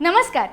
नमस्कार.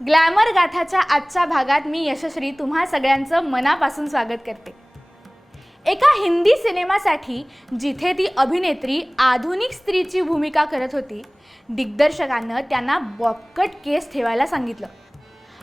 ग्लॅमर गाथाच्या आजच्या भागात मी यशश्री तुम्हा सगळ्यांचं मनापासून स्वागत करते. एका हिंदी सिनेमासाठी जिथे ती अभिनेत्री आधुनिक स्त्रीची भूमिका करत होती दिग्दर्शकानं त्यांना बॉपकट केस ठेवायला सांगितलं.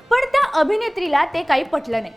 पण त्या अभिनेत्रीला ते काही पटलं नाही.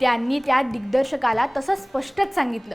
त्यांनी त्या दिग्दर्शकाला तसं स्पष्टच सांगितलं.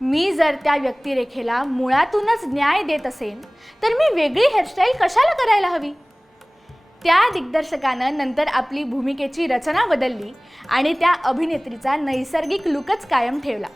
मी जर त्या व्यक्तिरेखेला मुळातूनच न्याय देत असेन तर मी वेगळी हेअरस्टाईल कशाला करायला हवी? त्या दिग्दर्शकानं नंतर आपली भूमिकेची रचना बदलली आणि त्या अभिनेत्रीचा नैसर्गिक लुकच कायम ठेवला.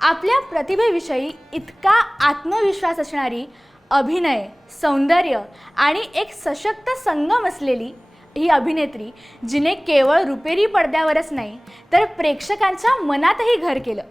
आपल्या प्रतिभेविषयी इतका आत्मविश्वास असणारी अभिनय सौंदर्य आणि एक सशक्त संगम असलेली ही अभिनेत्री जिने केवळ रुपेरी पडद्यावरच नाही तर प्रेक्षकांच्या मनातही घर केलं.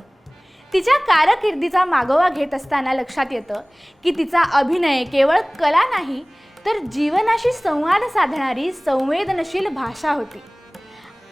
तिच्या कारकिर्दीचा मागोवा घेत असताना लक्षात येतं की तिचा अभिनय केवळ कला नाही तर जीवनाशी संवाद साधणारी संवेदनशील भाषा होती.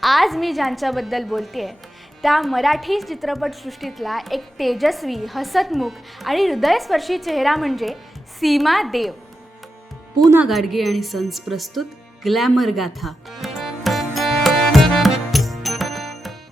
आज मी ज्यांच्याबद्दल बोलतेय त्या मराठी चित्रपटसृष्टीतला एक तेजस्वी हसतमुख आणि हृदयस्पर्शी चेहरा म्हणजे सीमा देव. पूना गाडगे आणि सन्स प्रस्तुत ग्लॅमर गाथा.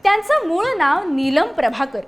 त्यांचं मूळ नाव नीलम प्रभाकर.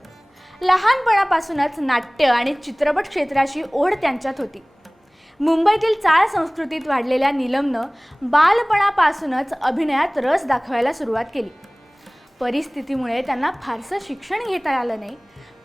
लहानपणापासूनच नाट्य आणि चित्रपट क्षेत्राची ओढ त्यांच्यात होती. मुंबईतील चाळ संस्कृतीत वाढलेल्या नीलमनं बालपणापासूनच अभिनयात रस दाखवायला सुरुवात केली. परिस्थितीमुळे त्यांना फारसं शिक्षण घेता आलं नाही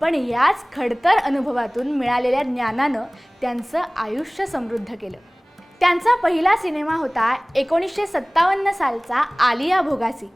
पण याच खडतर अनुभवातून मिळालेल्या ज्ञानानं त्यांचं आयुष्य समृद्ध केलं. त्यांचा पहिला सिनेमा होता एकोणीसशे सत्तावन्न सालचा आलिया भोगासी.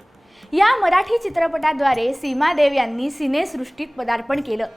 या मराठी चित्रपटाद्वारे सीमा देव यांनी सिनेसृष्टीत पदार्पण केलं.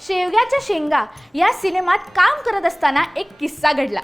शेवग्याच्या शेंगा या सिनेमात काम करत असताना एक किस्सा घडला.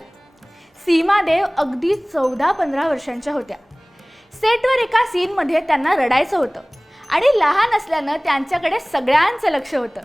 सीमा देव अगदी चौदा पंधरा वर्षांच्या होत्या. सेटवर एका सीनमध्ये त्यांना रडायचं होतं आणि लहान असल्यानं त्यांच्याकडे सगळ्यांचं लक्ष होतं.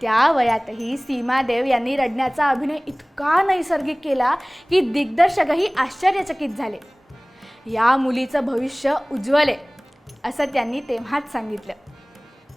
त्या वयातही सीमा देव यांनी रडण्याचा अभिनय इतका नैसर्गिक केला की दिग्दर्शकही आश्चर्यचकित झाले. या मुलीचं भविष्य उज्ज्वल आहे असं त्यांनी तेव्हाच सांगितलं.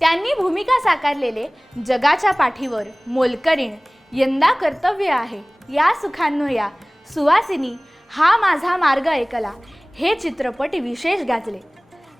त्यांनी भूमिका साकारलेले जगाच्या पाठीवर मोलकरीण यंदा कर्तव्य आहे. या सुखांनो या. सुवासिनी हा माझा मार्ग ऐकला. हे चित्रपट विशेष गाजले.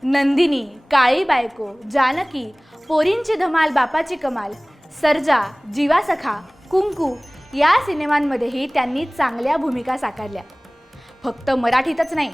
नंदिनी काळी बायको जानकी पोरींची धमाल बापाची कमाल सर्जा जीवासखा कुंकू या सिनेमांमध्येही त्यांनी चांगल्या भूमिका साकारल्या. फक्त मराठीतच नाही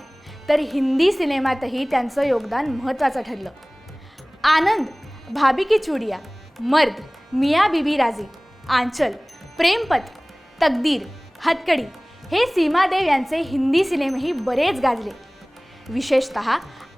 तर हिंदी सिनेमातही त्यांचं योगदान महत्त्वाचं ठरलं. आनंद भाभी की चुडिया मर्द मिया बीबी राजी आंचल प्रेमपथ तकदीर हतकडी हे सीमादेव यांचे हिंदी सिनेमेही बरेच गाजले. विशेषत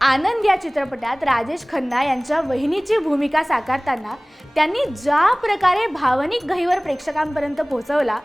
आनंद या चित्रपटात राजेश खन्ना यांच्या वहिनीची भूमिका साकारताना त्यांनी ज्या प्रकारे भावनिक गहीवर प्रेक्षकांपर्यंत पोहोचवला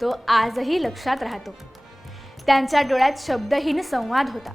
तो आजही लक्षात राहतो. त्यांच्या डोळ्यात शब्दहीन संवाद होता.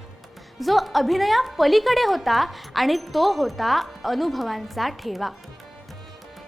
जो अभिनया पलीकडे होता आणि तो होता अनुभवांचा ठेवा.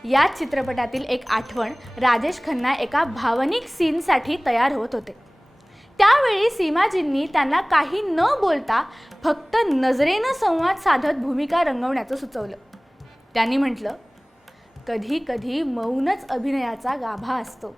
या चित्रपटातील एक आठवण राजेश खन्ना एका भावनिक सीनसाठी तयार होत होते. त्यावेळी सीमाजींनी त्यांना काही न बोलता फक्त नजरेनं संवाद साधत भूमिका रंगवण्याचं सुचवलं. त्यांनी म्हटलं कधी कधी मौनच अभिनयाचा गाभा असतो.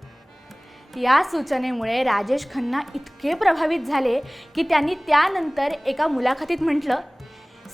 या सूचनेमुळे राजेश खन्ना इतके प्रभावित झाले की त्यांनी त्यानंतर एका मुलाखतीत म्हटलं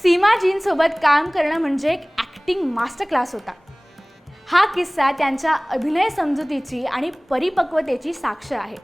सीमाजींसोबत काम करणं म्हणजे एक ॲक्टिंग मास्टर क्लास होता. हा किस्सा त्यांच्या अभिनय समजुतीची आणि परिपक्वतेची साक्ष आहे.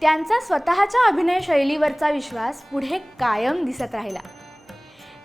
त्यांचा स्वतःच्या अभिनय शैलीवरचा विश्वास पुढे कायम दिसत राहिला.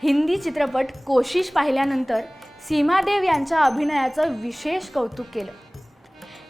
हिंदी चित्रपट कोशिश पाहिल्यानंतर सीमादेव यांच्या अभिनयाचं विशेष कौतुक केलं.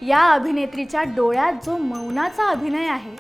या अभिनेत्रीच्या डोळ्यात जो मौनाचा अभिनय आहे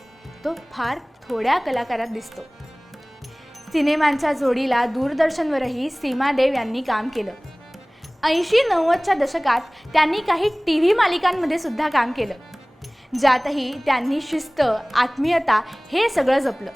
तो फार थोड्या कलाकारात दिसतो. सिनेमांच्या जोडीला दूरदर्शनवरही सीमा देव यांनी काम केलं. ऐंशी नव्वदच्या दशकात त्यांनी काही टी व्ही मालिकांमध्ये सुद्धा काम केलं. ज्यातही त्यांनी शिस्त आत्मीयता हे सगळं जपलं.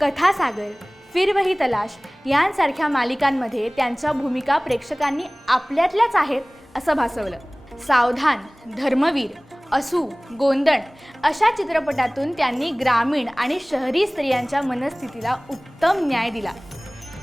कथासागर फिरवही तलाश यांसारख्या मालिकांमध्ये त्यांच्या भूमिका प्रेक्षकांनी आपल्यातल्याच आहेत असं भासवलं. सावधान धर्मवीर असू गोंदण अशा चित्रपटातून त्यांनी ग्रामीण आणि शहरी स्त्रियांच्या मनस्थितीला उत्तम न्याय दिला.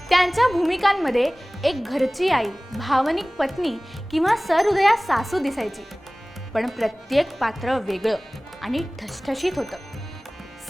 त्यांच्या भूमिकांमध्ये एक घरची आई भावनिक पत्नी किंवा सहृदया सासू दिसायची. पण प्रत्येक पात्र वेगळं आणि ठसठशीत होतं.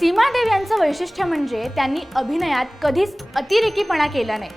सीमादेव यांचं वैशिष्ट्य म्हणजे त्यांनी अभिनयात कधीच अतिरेकीपणा केला नाही.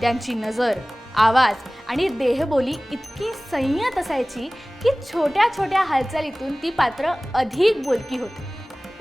त्यांची नजर आवाज आणि देहबोली इतकी संयत असायची की छोट्या छोट्या हालचालीतून ती पात्र अधिक बोलकी होती.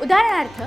उदाहरणार्थ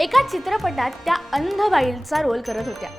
एका चित्रपटात त्या अंधबाईलचा रोल करत होत्या.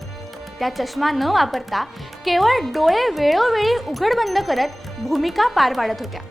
त्या चष्मा न वापरता केवळ डोळे वेळोवेळी उघड बंद करत भूमिका पार पाडत होत्या.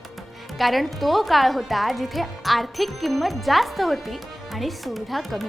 कारण तो काळ होता जिथे आर्थिक किंमत जास्त होती आणि सुविधा कमी.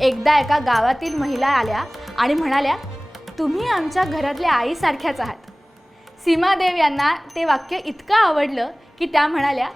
एकदा एका गावातील महिला आल्या आणि म्हणाल्या तुम्ही आमच्या घरातल्या आईसारख्याच आहात. सीमादेव यांना ते वाक्य इतकं आवडलं की त्या म्हणाल्या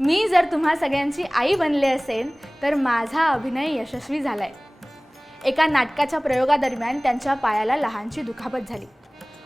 मी जर तुम्हा सगळ्यांची आई बनले असेल तर माझा अभिनय यशस्वी झाला आहे एका नाटकाच्या प्रयोगादरम्यान त्यांच्या पायाला लहानशी दुखापत झाली.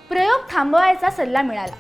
प्रयोग थांबवायचा सल्ला मिळाला.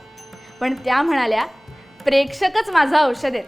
पण त्या म्हणाल्या प्रेक्षकच माझं औषध आहेत.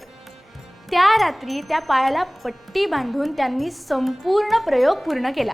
त्या रात्री त्या पायाला पट्टी बांधून त्यांनी संपूर्ण प्रयोग पूर्ण केला.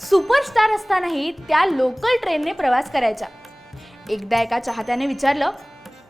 सुपरस्टार असतानाही त्या लोकल ट्रेनने प्रवास करायच्या. एकदा एका चाहत्याने विचारलं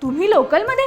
तुम्ही लोकलमध्ये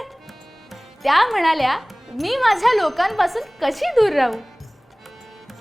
त्या म्हणाल्या मी माझ्या लोकांपासून कशी दूर राहू?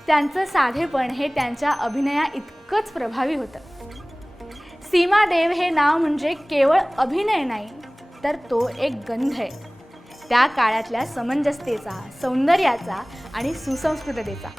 त्यांचं साधेपण हे त्यांच्या अभिनया इतकंच प्रभावी होतं. सीमा देव हे नाव म्हणजे केवळ अभिनय नाही तर तो एक गंध आहे. त्या काळातल्या समंजसतेचा सौंदर्याचा आणि सुसंस्कृततेचा.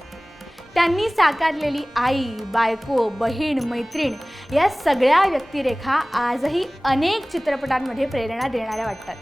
त्यांनी साकारलेली आई बायको बहीण मैत्रीण या सगळ्या व्यक्तिरेखा आजही अनेक चित्रपटांमध्ये प्रेरणा देणाऱ्या वाटतात.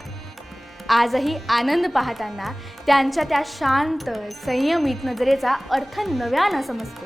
आजही आनंद पाहताना त्यांच्या त्या शांत संयमित नजरेचा अर्थ नव्यानं समजतो.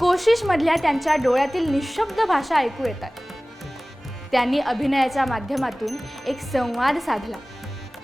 कोशिशमधल्या त्यांच्या डोळ्यातील निशब्द भाषा ऐकू येतात. त्यांनी अभिनयाच्या माध्यमातून एक संवाद साधला.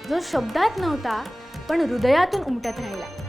जो शब्दात नव्हता पण हृदयातून उमटत राहिला.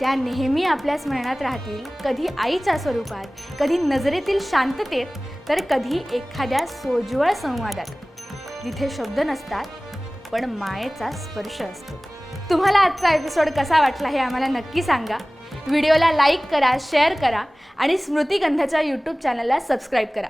त्या नेहमी आपल्या स्मरणात राहतील कधी आईच्या स्वरूपात कधी नजरेतील शांततेत तर कधी एखाद्या सोज्वळ संवादात. जिथे शब्द नसतात पण मायेचा स्पर्श असतो. तुम्हाला आजचा एपिसोड कसा वाटला हे आम्हाला नक्की सांगा. व्हिडिओला लाईक करा शेअर करा आणि स्मृतिगंधाच्या यूट्यूब चॅनलला सबस्क्राईब करा.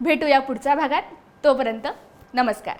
भेटूया पुढच्या भागात. तोपर्यंत नमस्कार.